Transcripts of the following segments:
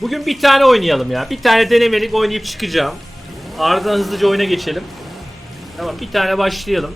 Bugün bir tane oynayalım ya. Bir tane denemelik oynayıp çıkacağım. Ardından hızlıca oyuna geçelim. Tamam bir tane başlayalım.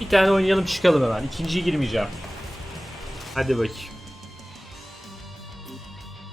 Bir tane oynayalım çıkalım hemen. İkinciye girmeyeceğim. Hadi bakayım.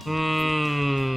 Hmm.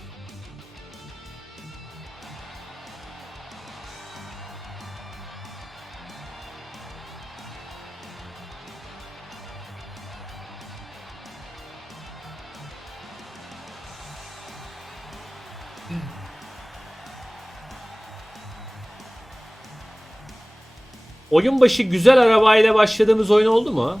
Oyun başı güzel arabayla başladığımız oyun oldu mu?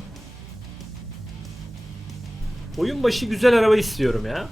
Oyun başı güzel araba istiyorum ya.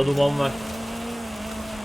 Sağda duman var.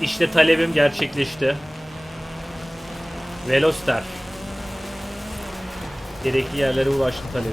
İşte talebim gerçekleşti. Veloster. Gerekli yerlere ulaştı talebim.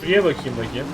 Şuraya bakayım bakayım.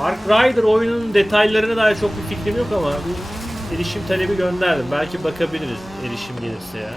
Ark Rider oyunun detaylarına dair çok bir fikrim yok ama bir erişim talebi gönderdim. Belki bakabiliriz erişim gelirse ya.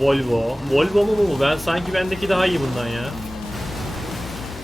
Volvo. Volvo mu bu? Ben sanki bendeki daha iyi bundan ya.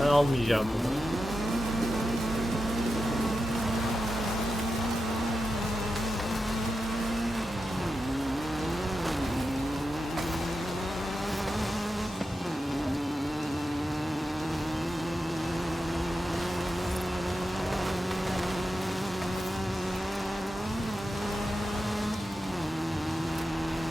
Ben almayacağım bunu.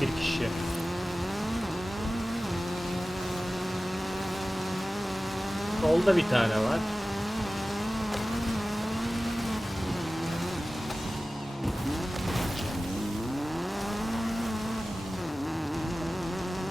bir kişi. Solda bir tane var.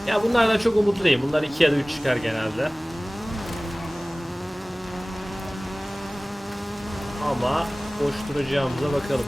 Ya bunlardan çok umutluyum. Bunlar 2 ya da 3 çıkar genelde. Ama boş duracağımıza bakalım.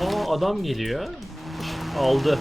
Aa adam geliyor. Aldı.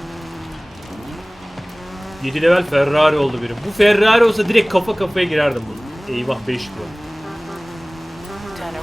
7 level Ferrari oldu biri. Bu Ferrari olsa direkt kafa kafaya girerdim bunu. Eyvah 5 bu.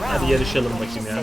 Hadi yarışalım bakayım ya.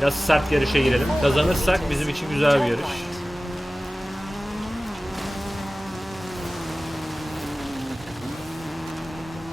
Biraz sert yarışa girelim. Kazanırsak bizim için güzel bir yarış.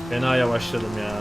Fena yavaşladım ya.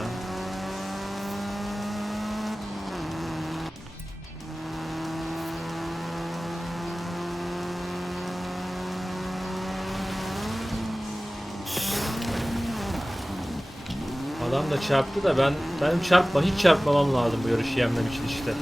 Da çarptı da ben benim çarpma hiç çarpmamam lazım bu yarışı yenmem için işte.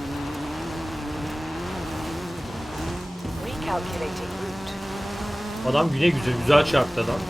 Adam güne güzel güzel çarptı adam.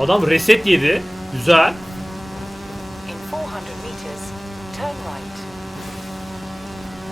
Adam reset yedi. Güzel.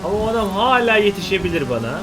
Ama o adam hala yetişebilir bana.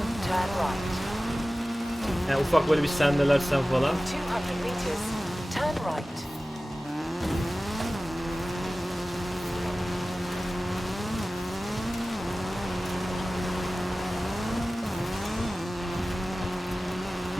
Yani ufak böyle bir sendelersen falan.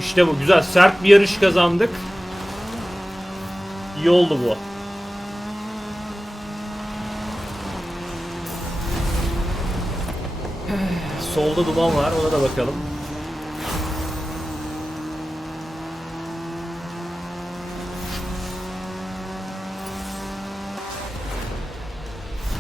İşte bu güzel sert bir yarış kazandık. İyi oldu bu. Solda duman var ona da bakalım.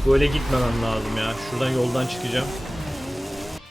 Böyle gitmemem lazım ya. Şuradan yoldan çıkacağım.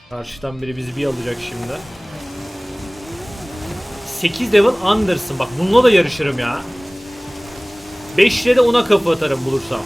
Karşıdan biri bizi bir alacak şimdi. 8 level Anderson. Bak bununla da yarışırım ya. 5 ile de ona kafa atarım bulursam.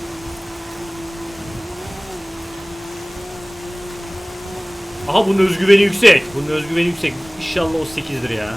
Aha bunun özgüveni yüksek. Bunun özgüveni yüksek. İnşallah o 8'dir ya.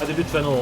Hadi lütfen o.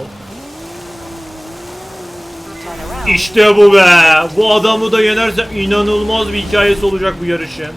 İşte bu be. Bu adamı da yenersem inanılmaz bir hikayesi olacak bu yarışın.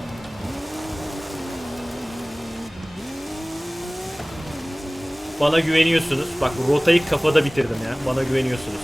Bana güveniyorsunuz. Bak rotayı kafada bitirdim ya. Bana güveniyorsunuz.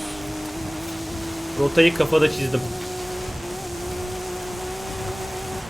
Rotayı kafada çizdim.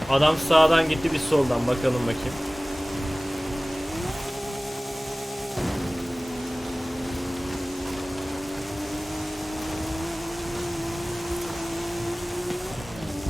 Adam sağdan gitti biz soldan bakalım bakayım.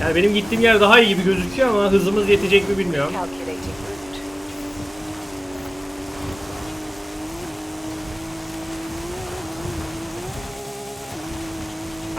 Yani benim gittiğim yer daha iyi gibi gözüküyor ama hızımız yetecek mi bilmiyorum. Calculating route.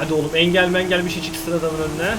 Hadi oğlum engel mengel bir şey çıksın adamın önüne.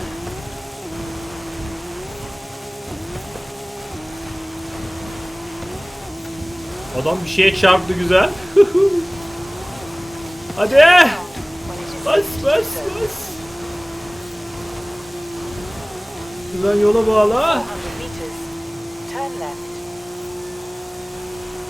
Adam bir şeye çarptı güzel. Hadi. Bas bas bas. Güzel yola bağla. 400 meters. Turn left.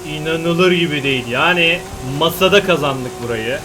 İnanılır gibi değil. Yani masada kazandık burayı.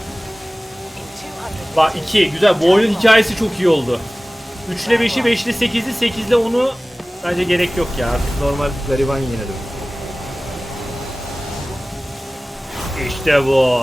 In 200 Bak meters. 2 güzel. Bu oyunun hikayesi çok iyi oldu. 3 ile 5'i, 5 ile 8'i, 8 ile 10'u bence gerek yok ya. Artık normal gariban yenelim. İşte bu.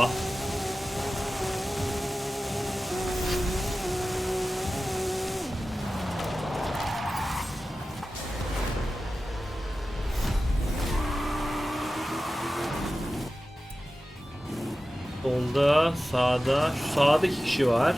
Solda, sağda, şu sağda kişi var.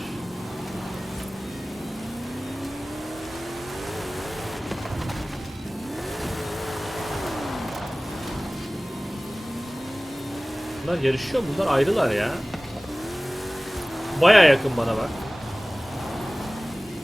Bunlar yarışıyor mu? Bunlar ayrılar ya. Baya yakın bana bak.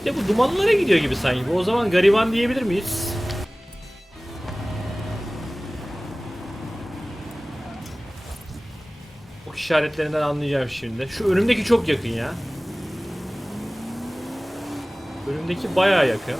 Ya bu dumanlara gidiyor gibi sanki. O zaman gariban diyebilir miyiz? İşaretlerinden anlayacağım şimdi. Şu önümdeki çok yakın ya. Önümdeki baya yakın.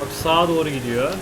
Bak sağa doğru gidiyor.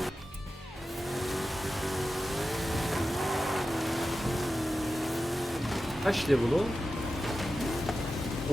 Kaç level o?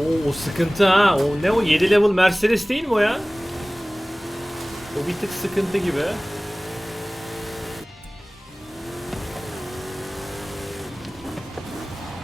Oo o sıkıntı ha. O ne o 7 level Mercedes değil mi o ya? O bir tık sıkıntı gibi.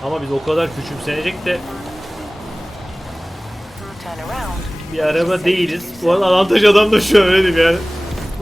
Ama biz o kadar küçümsenecek de bir araba değiliz. Bu arada avantaj adam da şu an öyle diyeyim yani.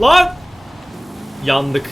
Lan! Yandık.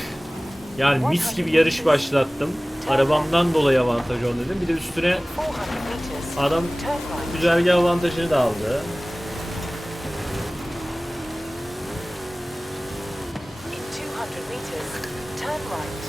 Yani mis gibi yarış başlattım. Arabamdan dolayı avantaj oldu dedim. Bir de üstüne 400 meters. adam güzergah avantajını da aldı. In 200 meters. Turn right.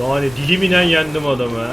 Yani diliminen yendim adamı.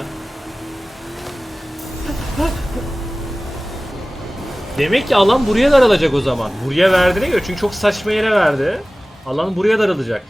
Demek ki alan buraya daralacak o zaman. Buraya verdiğine göre çünkü çok saçma yere verdi. Alan buraya daralacak.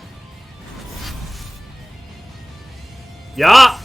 Ya!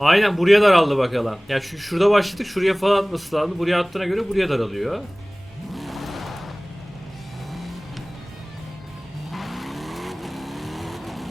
Aynen buraya daraldı bak alan. Ya çünkü şurada başladık şuraya falan atması lazım. Buraya attığına göre buraya daralıyor.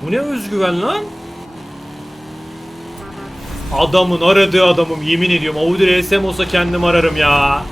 Bu ne özgüven lan? Adamın aradığı adamım yemin ediyorum Audi RSM olsa kendim ararım ya.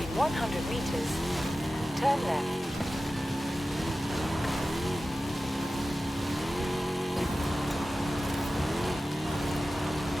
In 100 meters. Turn left.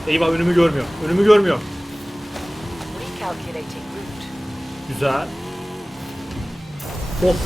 Eyvah önümü görmüyor. Önümü görmüyor. Güzel. Of.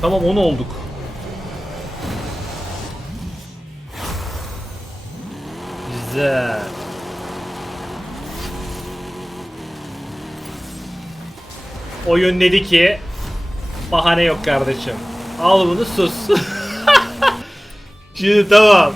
Tamam 10 olduk. Güzel. Oyun dedi ki bahane yok kardeşim. Al bunu sus. Şimdi tamam.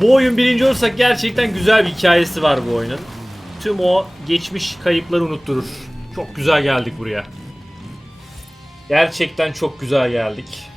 Bu oyun birinci olursak gerçekten güzel bir hikayesi var bu oyunun. Tüm o geçmiş kayıpları unutturur. Çok güzel geldik buraya. Gerçekten çok güzel geldik.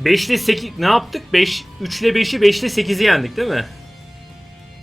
5 ile 8 ne yaptık? 5 3 ile 5'i 5 ile 8'i yendik değil mi?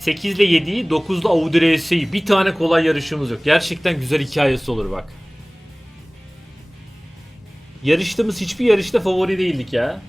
8 ile 7'yi 9 ile Audi RS'yi bir tane kolay yarışımız yok. Gerçekten güzel hikayesi olur bak. Yarıştığımız hiçbir yarışta favori değildik ya.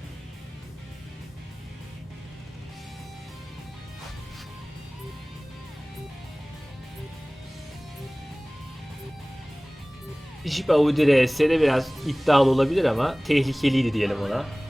Jeep Audi RS'de biraz iddialı olabilir ama tehlikeliydi diyelim ona.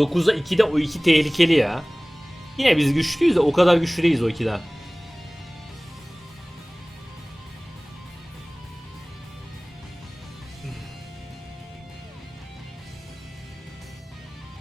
9'a 2'de o 2 tehlikeli ya. Yine biz güçlüyüz de o kadar güçlü değiliz o 2'den.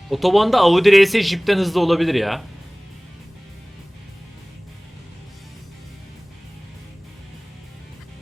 Otobanda Audi RS Jeep'ten hızlı olabilir ya.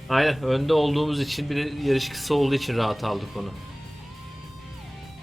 Aynen önde olduğumuz için bir de yarış kısa olduğu için rahat aldık onu.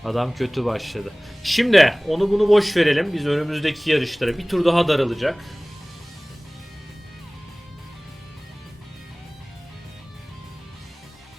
Adam kötü başladı. Şimdi onu bunu boş verelim. Biz önümüzdeki yarışlara bir tur daha daralacak.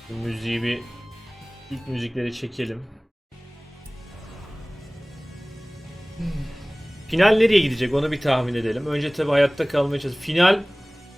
Bu müziği bir ilk müzikleri çekelim. Final nereye gidecek onu bir tahmin edelim. Önce tabi hayatta kalmaya çalışalım. Final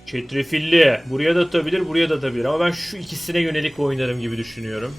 çetrefilli. Buraya da atabilir, buraya da atabilir. Ama ben şu ikisine yönelik oynarım gibi düşünüyorum.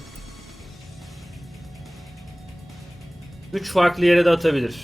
Üç farklı yere de atabilir.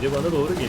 Biri bana doğru geliyor.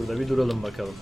Burada bir duralım bakalım.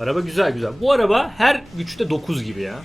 Araba güzel güzel. Bu araba her güçte 9 gibi ya.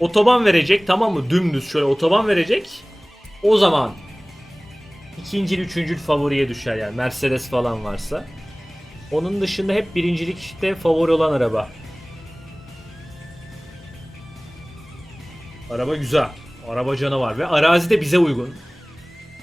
Otoban verecek tamam mı? Dümdüz şöyle otoban verecek. O zaman ikinci, üçüncü favoriye düşer yani Mercedes falan varsa. Onun dışında hep birincilikte favori olan araba. Araba güzel. Araba canavar ve arazi de bize uygun.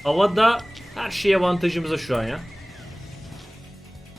Havada her şey avantajımıza şu an ya.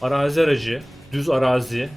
Arazi aracı, düz arazi.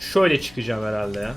Şöyle çıkacağım herhalde ya.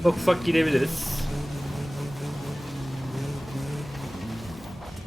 Ufak ufak gidebiliriz.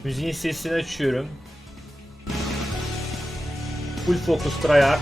Müziğin sesini açıyorum. Full focus tryhard.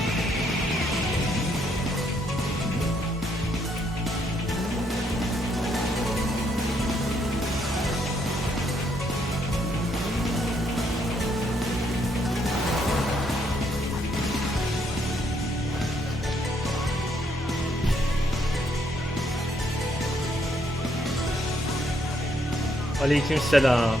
Aleykümselam.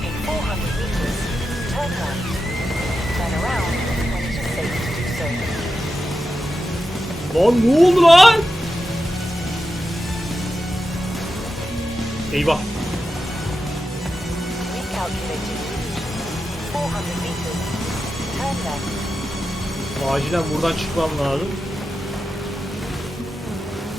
In 400 meters, turn right. Turn around when it is safe to do so. Lan ne oldu lan? Eyvah. Recalculating route. 400 meters. Turn left. Acilen buradan çıkmam lazım.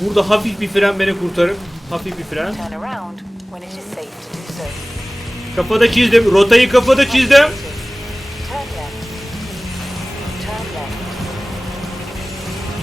Burada hafif bir fren beni kurtarır. Hafif bir fren. Kafada çizdim. Rotayı kafada çizdim.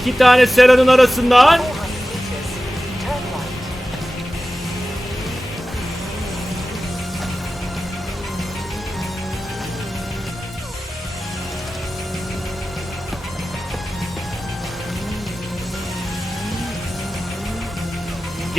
İki tane seranın arasından.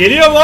Geliyor mu?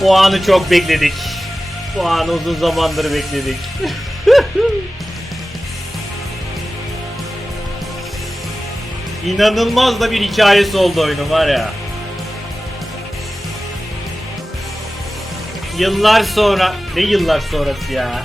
Bu anı çok bekledik. Bu anı uzun zamandır bekledik. İnanılmaz da bir hikayesi oldu oyunun var ya. Yıllar sonra, ne yıllar sonrası ya?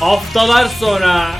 Haftalar sonra.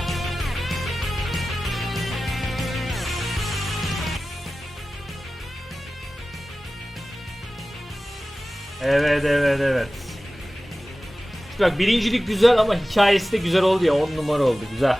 Evet evet evet. Bak birincilik güzel ama hikayesi de güzel oldu ya 10 numara oldu güzel.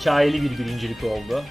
Hikayeli bir birincilik oldu.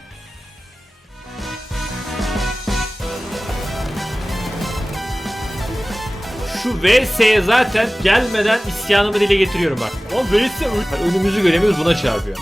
Şu VS'ye zaten gelmeden isyanımı dile getiriyorum bak. Ama VS ö- önümüzü göremiyoruz buna çarpıyor.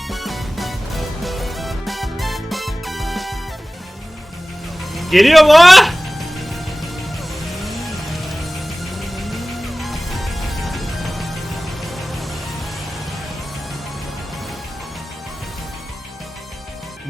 Geliyor mu?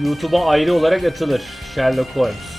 YouTube'a ayrı olarak atılır Sherlock Holmes.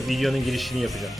Dur, videonun girişini yapacağım.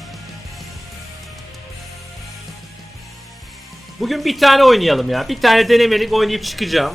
Bugün bir tane oynayalım ya. Bir tane denemelik oynayıp çıkacağım.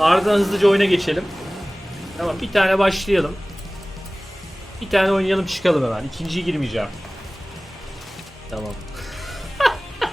Ardından hızlıca oyuna geçelim. Tamam bir tane başlayalım. Bir tane oynayalım çıkalım hemen. İkinciye girmeyeceğim. Tamam.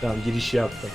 tamam giriş yaptım.